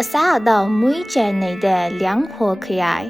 အစားအသောက်မွေးချယ်နေတဲ့လျံဖော်ခရိုင်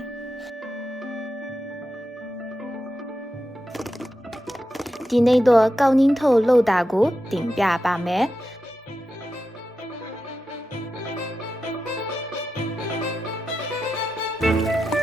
ဒီနေ့တော့ကောင်းင်းထုတ်လို့တာကိုတင်ပြပါမယ်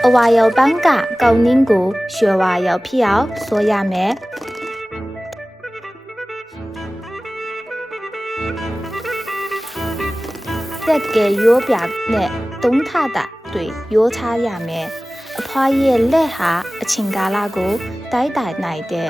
အဝါရောက်ပန်းကကောင်းင်းကိုရွှေဝါရောက်ဖြစ်အောင်ဆိုရမယ် တက်ကဲရိုးပြနဲ့သုံးထတာတွေရိုးချရမယ်အဖွားရဲ့လက်ဟာအချိန်ကာလကိုတိုက်တိုင်နိုင်တဲ့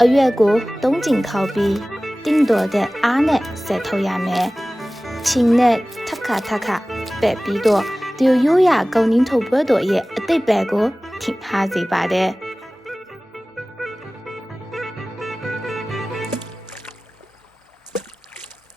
အရွက်ကိုသုံးကျင်ခေါက်ပြီးတင်းတော်တဲ့အားနဲ့ဆက်ထုတ်ရမယ်ချင်းနဲ့ထက်ခါထက်ခါပက်ပြီးတော့ဒီရိုးရကောင်းင်းထုတ်ပွဲတော်ရဲ့အတိတ်ပဲကိုထင်ထားစေပါတယ်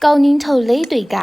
ကောင်းင်းထုတ်လေးတွေက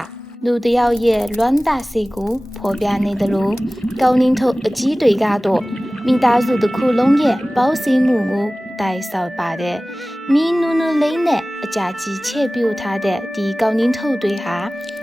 လူတယောက်ရဲ့လွမ်းတာစီကိုဖော်ပြနေတယ်လို့ကောင်းင်းထုတ်အကြီးတွေကတော့မိသားစုတစ်ခုလုံးရဲ့ပေါင်းစည်းမှုကိုတိုက်ဆောက်ပါတယ်။မီနူနူလေးနဲ့အကြာကြီးချဲ့ပြို့ထားတဲ့ဒီကောင်းင်းထုတ်တွေဟာ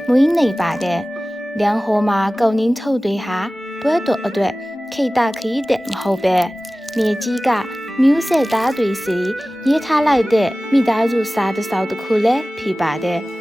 မွေးနေပါတယ်။လျံဟောမှာကောင်းင်းထုတ်တွေဟာဘွဲတော်အတွက်ခိတခရီးတဲ့မဟုတ်ပဲမြေကြီးကမြူးဆက်သားတွေစီရေးထားလိုက်တဲ့မိသားစုစားတစ်စောက်တစ်ခုလည်းဖြစ်ပါတယ်။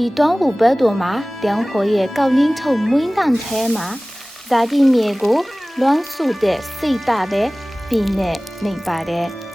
ဒီ端午ဘက်တော်မှာလျံဟောရဲ့ကောင်းင်းထုတ်မွေးတန်ထဲမှာဇာတိမြေကိုလွမ်းစုတဲ့စိတ်တတဲ့ပြီးနဲ့နေပါတယ်။